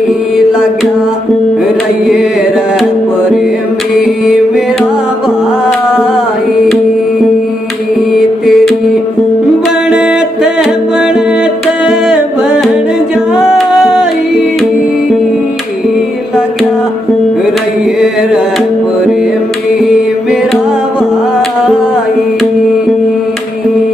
लगा रही रे प्रेमी मेरा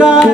का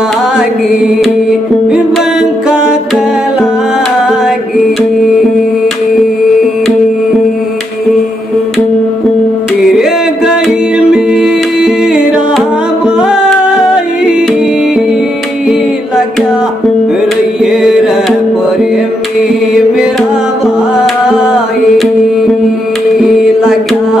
लगा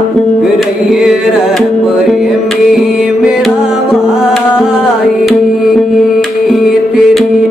रहिए रे प्रेमी मेरा भाई तेरी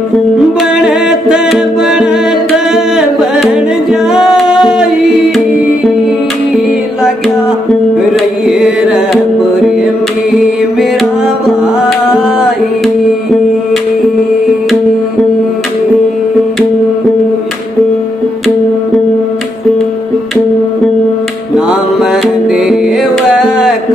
बढ़ते बढ़ते बन जाई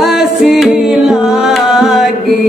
हसी लागी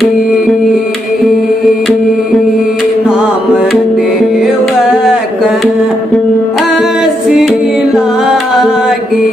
नाम देव का हसी लागी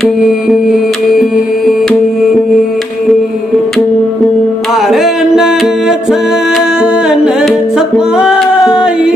अरे नचन छपाई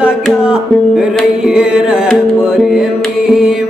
लगा रहिए रे प्रेमी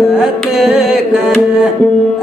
भगत कर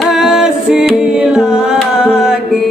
हसी लागी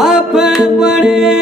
आप बड़े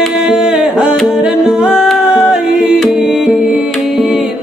हर नाई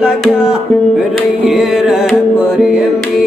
लगा रहिए रे प्रेमी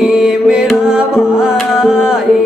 मेरा भाई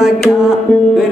लगा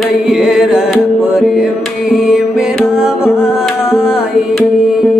रहिए रे प्रेमी मेरा भाई।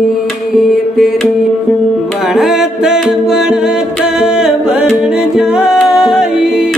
बढ़ते बढ़ते बन जाई।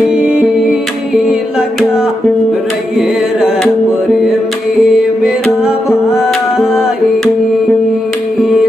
लगा रहिए रे प्रेमी मेरा भाई।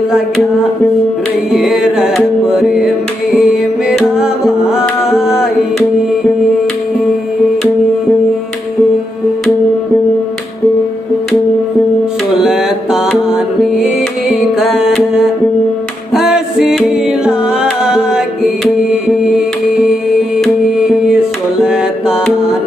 लगा रहिए रे प्रेमी मेरा भाई।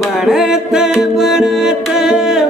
बढ़ते बढ़ते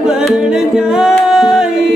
बन जाई।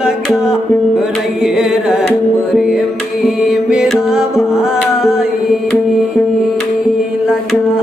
लगा रहिए प्रेमी मेरा भाई लगा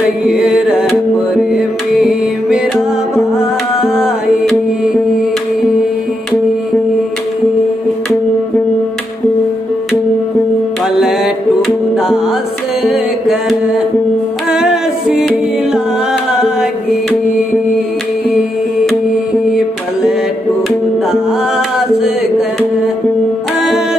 रहिए प्रेमी मेरा भाई पलटू दास कर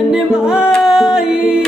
निभाई।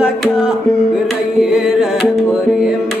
लगा रही रे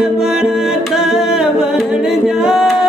बढ़त बढ़त बन जाई